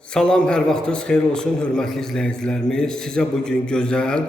Salam, hər vaxtınız xeyir olsun, hörmətli izləyicilərimiz. Sizə bu gün gözəl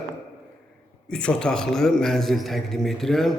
3 otaqlı mənzil təqdim edirəm.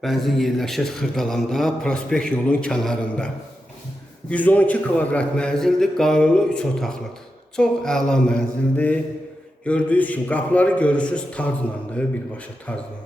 Mənzil yerləşir Xırdalanda, Prospekt yolun kənarında. 112 kvadrat mənzildir, qanuni 3 otaqlıdır. Çox əla mənzildir. Gördüyünüz kimi qapıları görürsüz taclandır, birbaşa tacla.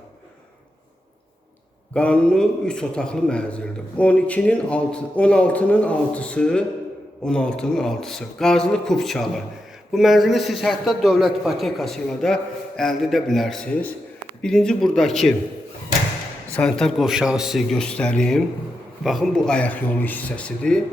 Qanuni 3 otaqlı mənzildir. 12-nin 6 16-nın 6-sı 16-nın 6-sı. Qazılı Kupçalı. Bu mənzili siz hətta dövlət ipotekası ilə də əldə edə bilərsiniz. Birinci buradakı sanitar qovşağı sizə göstərim. Baxın bu ayaq yolu hissəsidir.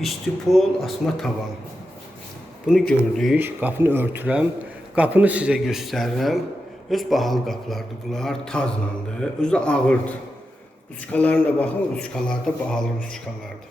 İstipol asma tavan. Bunu gördük. Qapını örtürəm. Qapını sizə göstərirəm. Öz bahalı qapılardır bunlar. Tazlandır. Özü ağırdır. Ruçkalarına da baxın. Ruçkalar da bahalı ruçkalardır.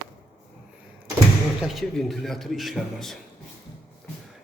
Örtəki ventilatoru işləməz.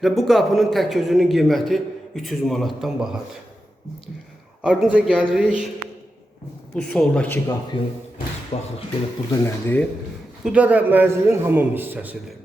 Və bu qapının tək özünün qiyməti 300 manatdan bahadır. Ardınca gəlirik bu soldakı qapıya. Baxırıq görək burada nədir? Bu da da mənzilin hamam hissəsidir.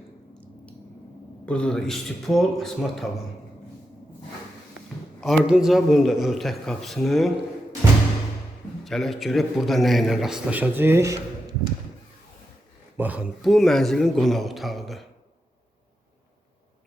Burada da istipol, asma tavan. Ardınca bunu da örtək qapısını gələk görək burada nə ilə rastlaşacağıq. Baxın, bu mənzilin qonaq otağıdır.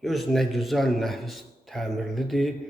Göz nə gözəl, nəfis təmirlidir.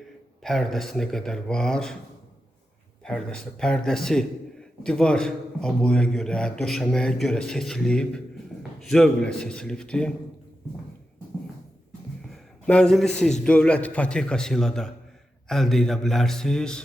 Pərdəsinə qədər var. Pərdəsi, pərdəsi divar aboya görə, döşəməyə görə seçilib, zövqlə seçilibdir. Mənzili siz dövlət ipotekası ilə də əldə edə bilərsiniz.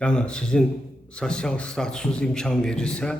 Yəni sizin sosial statusunuz imkan verirsə,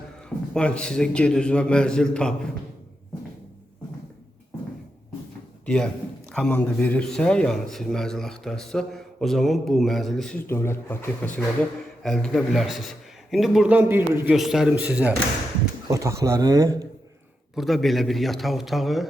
bank sizə ged özünə mənzil tap deyə komanda verirsə, yəni siz mənzil axtarırsa, o zaman bu mənzili siz dövlət ipotekası ilə də əldə edə bilərsiniz. İndi buradan bir-bir göstərim sizə otaqları. Burada belə bir yataq otağı.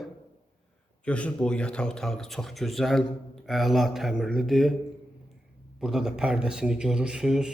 Görürsüz bu yataq otağı çox gözəl, əla təmirlidir. Burada da pərdəsini görürsüz.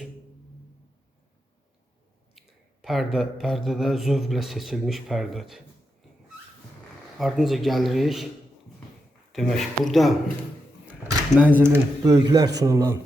Pərdə, pərdə də zövqlə seçilmiş pərdədir. Ardınca gəlirik. Demək, burada mənzilin böyüklər üçün olan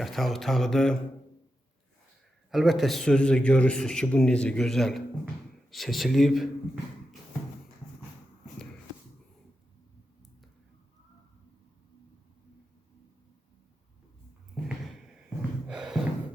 yataq otağıdır. Əlbəttə siz özünüz görürsünüz ki, bu necə gözəl seçilib.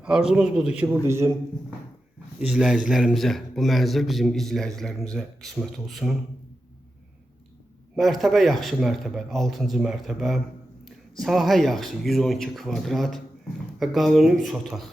Arzumuz budur ki, bu bizim izləyicilərimizə, bu mənzil bizim izləyicilərimizə qismət olsun. Mərtəbə yaxşı mərtəbədir, 6-cı mərtəbə. Sahə yaxşı, 112 kvadrat və qanuni 3 otaq.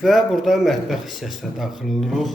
Və burada mətbəx hissəsinə daxil oluruq.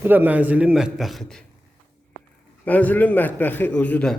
Bu da mənzilin mətbəxidir. Mənzilin mətbəxi özü də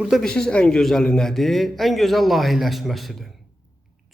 Burada bilirsiniz ən gözəli nədir? Ən gözəl layihələşməsidir.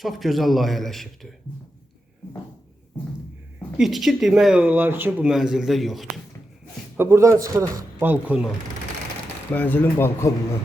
Çox gözəl layihələşibdir. İtki demək olar ki, bu mənzildə yoxdur. Və buradan çıxırıq balkona. Mənzilin balkonuna.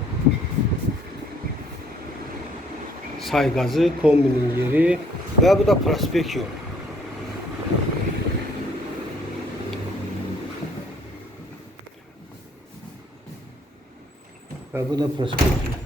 Sayqazı, kombinin yeri və bu da prospekt yolu. Və bu da prospekt yolu.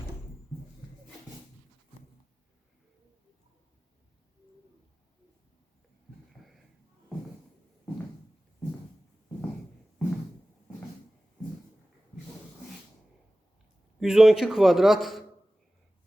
...112 kvadrat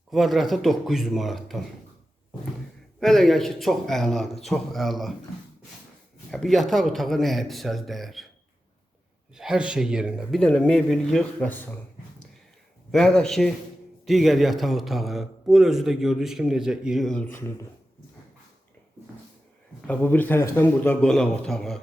kvadratı 900 manatdan. Belə gəl ki, çox əladır, çox əla. Ya, bu yataq otağı nə etsəz dəyər. Hər şey yerində. Bir dənə mebel yığ və salam. Və ya da ki, digər yataq otağı. Bunun özü də gördüyünüz kimi necə iri ölçülüdür. Və bu bir tərəfdən burada qonaq otağı.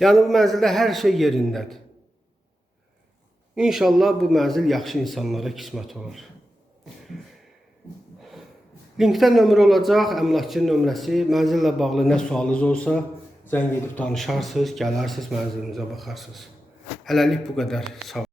Yəni bu mənzildə hər şey yerindədir. İnşallah bu mənzil yaxşı insanlara qismət olar. Linkdə nömrə olacaq, əmlakçının nömrəsi. Mənzillə bağlı nə sualınız olsa, zəng edib danışarsınız, gələrsiniz, mənzilinizə baxarsınız. Hələlik bu qədər. Sağ olun.